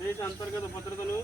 దేశ అంతర్గత భద్రతను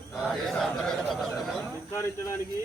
నిర్ధారించడానికి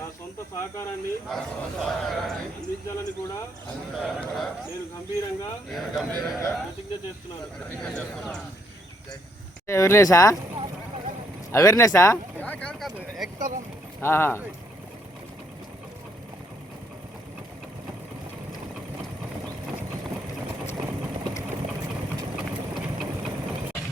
నా సొంత సహకారాన్ని అందించాలని కూడా నేను గంభీరంగా ప్రతిజ్ఞ చేస్తున్నాను. అవేర్నెసా అవేర్నెసా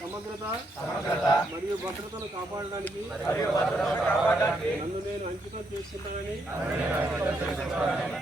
సమగ్రత మరియు భద్రతను కాపాడడానికి నన్ను నేను అంకితం చేసుకుంటానని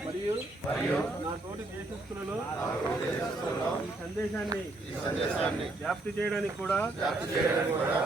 మరియు నా తోటి దేశస్తులలో ఈ సందేశాన్ని వ్యాప్తి చేయడానికి కూడా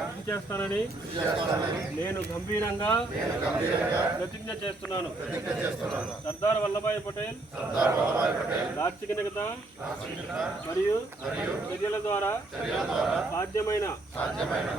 కృషి చేస్తానని నేను గంభీరంగా ప్రతిజ్ఞ చేస్తున్నాను. సర్దార్ వల్లభాయ్ పటేల్ దార్శనికత మరియు చర్యల ద్వారా సాధ్యమైన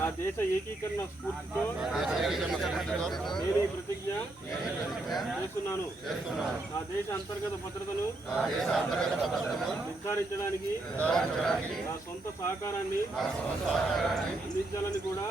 నా దేశ ఏకీకరణ స్ఫూర్తితో నేను ఈ ప్రతిజ్ఞ చేస్తున్నాను. నా దేశ అంతర్గత భద్రతను నిర్ధారించడానికి నా సొంత సహకారాన్ని అందించాలని కూడా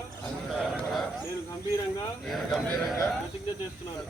నేను గంభీరంగా ప్రతిజ్ఞ చేస్తున్నాను.